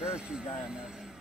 parachute guy on that guy.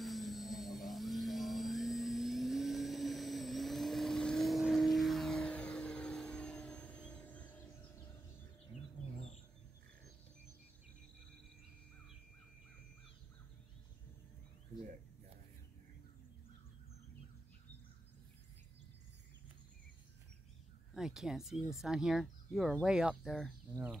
I can't see this on here. You are way up there. I know.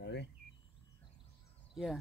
Ready? Yeah.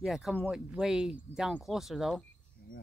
Yeah, come way, way down closer though. Yeah.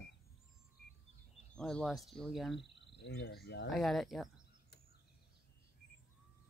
Oh, I lost you again. Right here. Got it? I got it. Yep.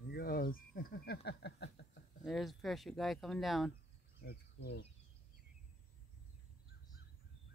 Here he goes. There's a parachute guy coming down. That's cool.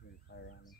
Really fire on him.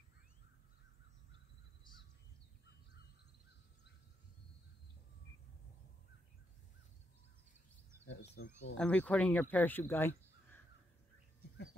That is so cool. I'm recording your parachute guy.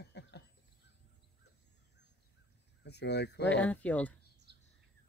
That's really cool. Right on the field.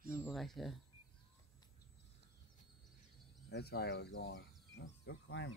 I'm gonna go back to. That's why I was going. Oh, still climbing.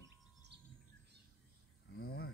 No way.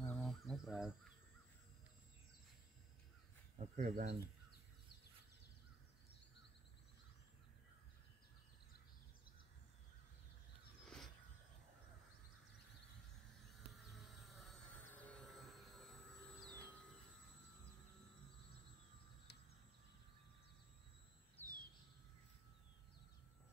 No, not. I could have been.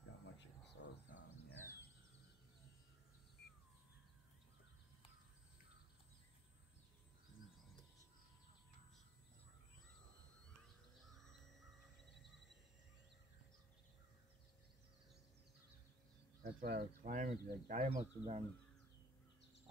Got much exposed on there. That's why I was climbing because that guy must have been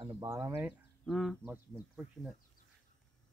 on the bottom eight. Mm. Must have been pushing it,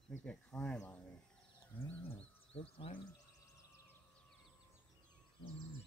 making it climb on me. Yeah, still climbing. Mm.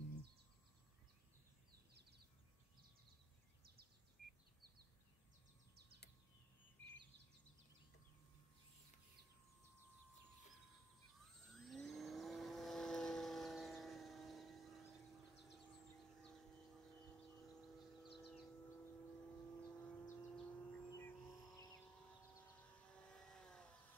Mm.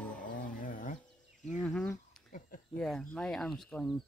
You're on there, huh? Mm-hmm. Yeah, my arm's going.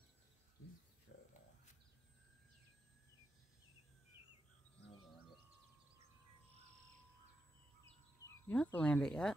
You don't have to land it yet.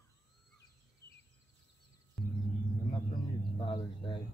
Enough for me, Father's Day.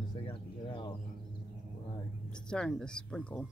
Guess I got to get out. Right. It's starting to sprinkle.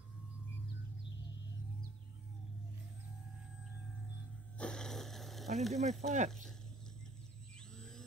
I didn't do my flaps.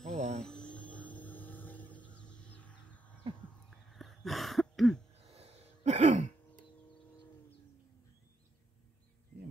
Hold on. Damn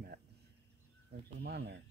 it. Put them on there.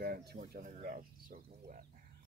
I'm not too much on the ground. It's so wet.